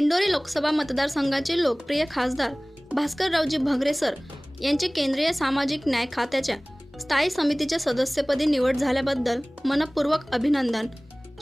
दिंडोरी लोकसभा मतदारसंघाचे लोकप्रिय खासदार भास्कररावजी भगरे सर यांची केंद्रीय सामाजिक न्याय खात्याच्या स्थायी समितीच्या सदस्यपदी निवड झाल्याबद्दल मनपूर्वक अभिनंदन.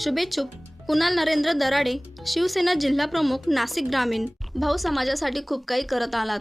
शुभेच्छुक. कुणाल नरेंद्र दराडे शिवसेना जिल्हा प्रमुख नाशिक ग्रामीण. भाऊ समाजासाठी खूप काही करत आलात.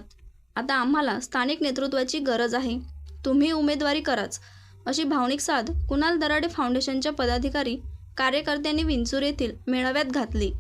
आता आम्हाला स्थानिक नेतृत्वाची गरज आहे. तुम्ही उमेदवारी कराच. अशी भावनिक साध कुणाल दराडे फाउंडेशनच्या पदाधिकारी कार्यकर्त्यांनी विंचूर येथील मेळाव्यात घातली.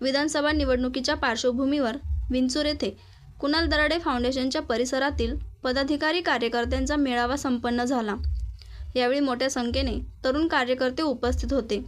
विधानसभा निवडणुकीच्या पार्श्वभूमीवर विंचूर येथे कुणाल दराडे फाउंडेशनच्या परिसरातील पदाधिकारी कार्यकर्त्यांचा मेळावा संपन्न झाला. यावेळी मोठ्या संख्येने तरुण कार्यकर्ते उपस्थित होते.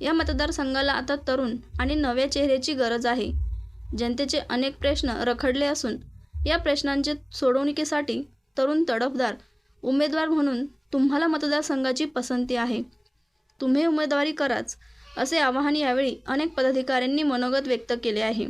या मतदारसंघाला आता तरुण आणि नव्या चेहऱ्याची गरज आहे. जनतेचे अनेक प्रश्न रखडले असून या प्रश्नांचे सोडवणुकीसाठी तरुण तडफदार उमेदवार म्हणून तुम्हाला मतदारसंघाची पसंती आहे. तुम्ही उमेदवारी कराच असे आवाहन यावेळी अनेक पदाधिकाऱ्यांनी मनोगत व्यक्त केले आहे.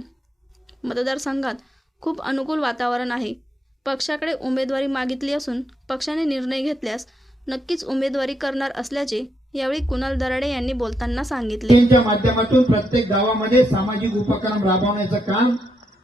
मतदारसंघात खूप अनुकूल वातावरण आहे. पक्षाकडे उमेदवारी मागितली असून पक्षाने निर्णय घेतल्यास नक्कीच उमेदवारी करणार असल्याचे यावेळी कुणाल दराडे यांनी बोलताना सांगितले. माध्यमातून प्रत्येक गावामध्ये सामाजिक उपक्रम राबवण्याचं काम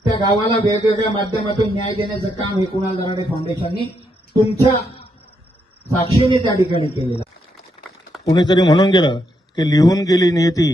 त्या गावाला वेगवेगळ्या माध्यमातून न्याय देण्याचं काम हे कुणाल दराडे फाउंडेशननी तुमच्या साक्षीने त्या ठिकाणी केलेलं. कुणीतरी म्हणून गेलं की लिहून गेली नियती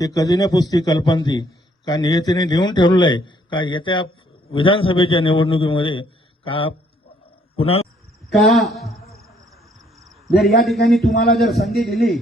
ते कधी न पुसती कल्पंती का नियतीने लिहून ठेवलेलं आहे का येत्या विधानसभेच्या निवडणुकीमध्ये का कुणा का? जर या ठिकाणी तुम्हाला जर संधी दिली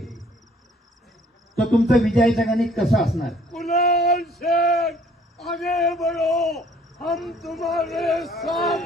तर तुमचं विजयाचं गणित कसं असणार? कुणाल शेख आगे बढ़ो हम तुम्हारे साथ